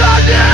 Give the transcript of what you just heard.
Sunday!